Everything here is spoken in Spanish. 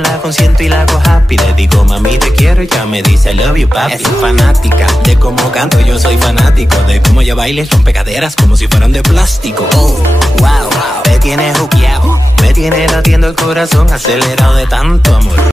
la consiento y la hago happy. Le digo, mami, te quiero y ya me dice, love you, papi. Es fanática de cómo canto, yo soy fanático. De cómo ella baila y rompe caderas como si fueran de plástico. Oh, wow, me tiene juqueado. Me tiene latiendo el corazón acelerado de tanto amor.